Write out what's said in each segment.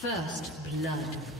First blood.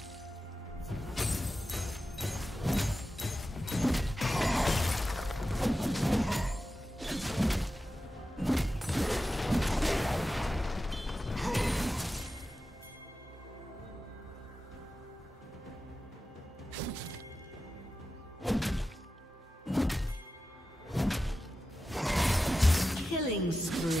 Killing spree.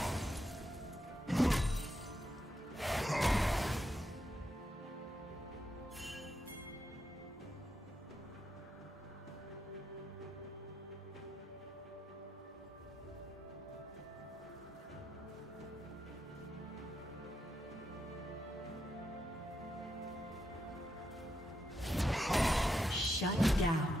Shut down.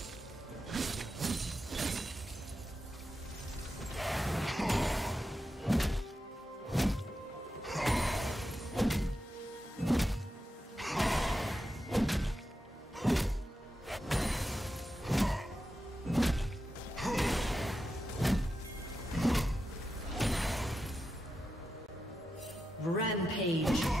Rampage.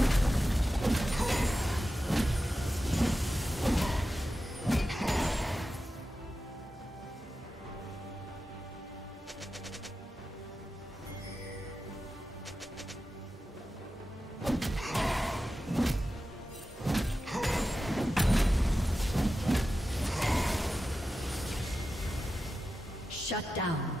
Shut down.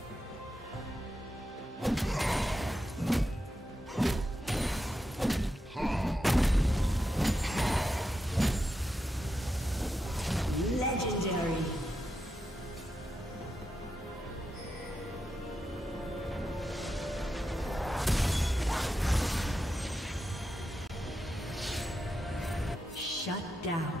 down.